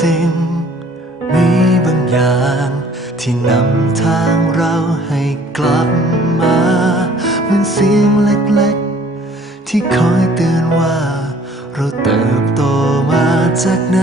สิ่ง มีบางอย่าง ที่นำทางเราให้กลับมาเหมันเสียงเล็กๆ ที่คอยเตือนว่า เราเติบโตมาจากไหน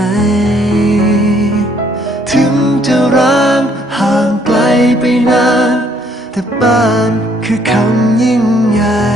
ถึงจะร้างห่างไกลไปนาน แต่บ้านคือคำยิ่งใหญ่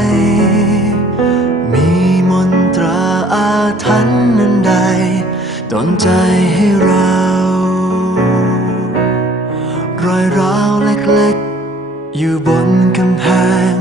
รอยร้าวเล็กๆ อยู่บนกำแพง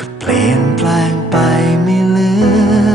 ก็เปลี่ยนแปลงไปไม่เหลือ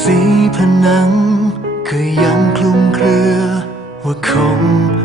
สีผนังคือยังคลุมเครือ ว่าคง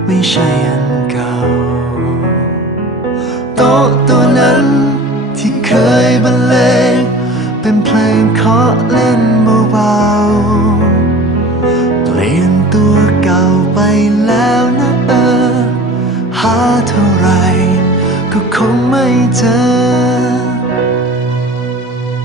ไม่ใช่อันเก่า โต๊ะตัวนั้นที่เคยบรรเลงเป็นเพลงเคาะเล่นเบาๆ เปลี่ยนตัวเก่าไปแล้ว เจอ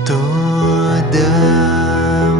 ตัวเดิม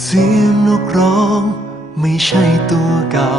เสียงนกร้องไม่ใช่ตัวเก่า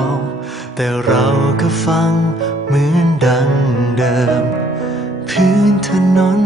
แต่เราก็ฟังเหมือนดังเดิม พื้นถนน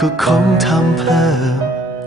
ก็คงทำเพิ่ม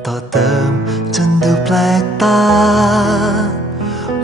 ต่อเติมจนดูแปลกตา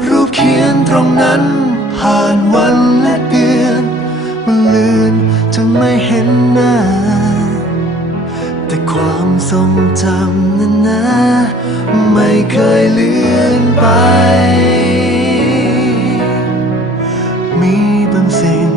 รูปเขียนตรงนั้นผ่านวันและ ทรงจำนั้นนะ ไม่เคยเลือนไป มีบางสิ่ง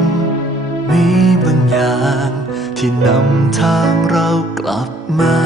มีบางอย่าง ที่นำทางเรากลับมา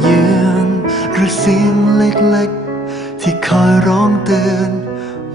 เยือนหรือเสียงเล็กๆ ที่คอยร้องเตือน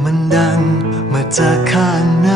มันดังมาจากข้างใน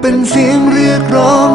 เป็นเสียงเรียกร้อง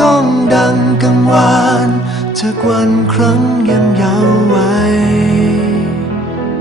ก้องดังกังวาน จากวันครั้งยังยาว์วัย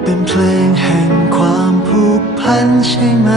เป็นเพลงแห่งความผูกพันใช่ไหม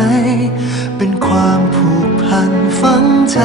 เป็นความผูกพันฝังใจ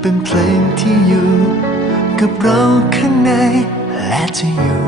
เป็นเพลงที่อยู่กับเราข้างใน และจะอยู่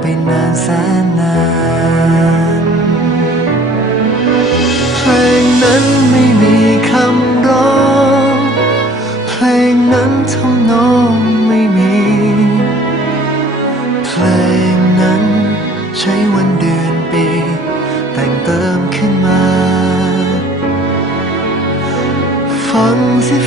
ไปนานแสนนานเพลงนั้นไม่มีคำร้อง เพลงนั้นทำนอง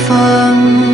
ฟัง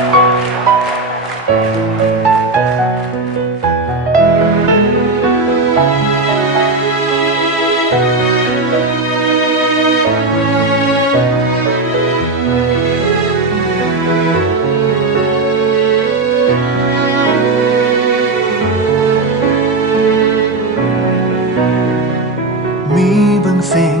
สิฟังมีบางสิ่ง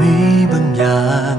มีบางอย่าง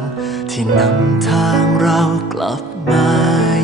ที่นำทางเรากลับมา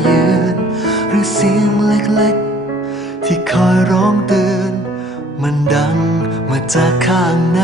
ยืน หรือเสียงเล็กๆ ที่คอยร้องเตือน มันดังมาจากข้างใน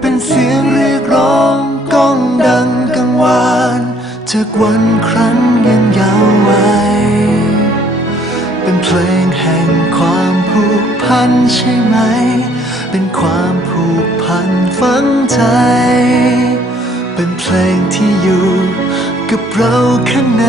เป็นเสียงเรียกร้องก้องดังกังวานจากวันครั้งยังยาว์วัยเป็นเพลงแห่งความผูกพันใช่ไหม เป็นความผูกพันฝังใจ เป็นเพลงที่อยู่กับเราข้างใน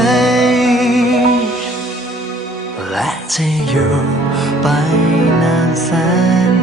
และจะอยู่ไปนานแสน